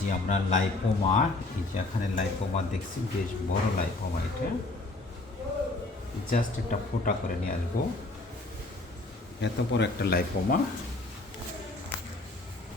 যে আমরা লাইপোমা এই যে এখানে লাইপোমা দেখছি, বেশ বড় লাইপোমা এটা। জাস্ট একটা ফোটা করে নিয়ে আসব। এত বড় একটা লাইপোমা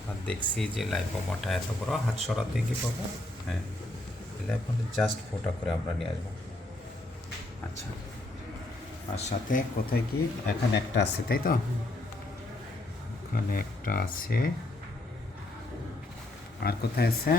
আর দেখছি যে লাইপোমাটা এত বড় হাত সরাতে কি পাবো। হ্যাঁ লাইপোমাটা জাস্ট ফোটা করে আমরা নিয়ে আসব। আচ্ছা আর সাথে কোথায় কি? এখানে একটা আছে, তাই তো? এখানে একটা আছে। আর কোথায় আছে?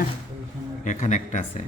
এখানে একটা আছে।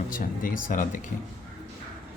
আচ্ছা দেখি সারা দেখি।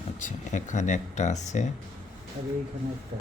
আচ্ছা এখানে একটা আছে। আর এইখানে একটা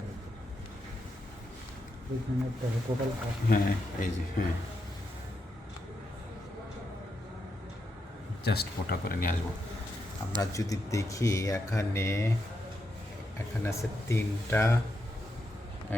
এইখানে একটা টোটাল হ্যাঁ এই যে হ্যাঁ। জাস্ট ফোটা করে নিয়ে আসব। আমরা যদি দেখি এখানে এখানে আছে তিনটা।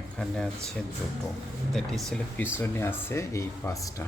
এখানে আছে দুটো। দ্যাট ছিল পিছনে আছে এই পাঁচটা।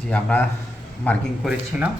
জি, আমরা মার্কিং করেছিলাম।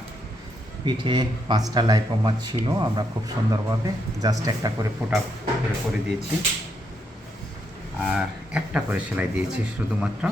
পিঠে পাঁচটা লাইপোমা ছিল, আমরা খুব সুন্দরভাবে জাস্ট একটা করে ফোটা করে করে দিয়েছি। আর একটা করে সেলাই দিয়েছি শুধুমাত্র।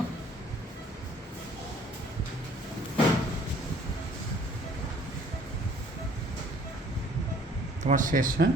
তোমার শেষ হ্যাঁ?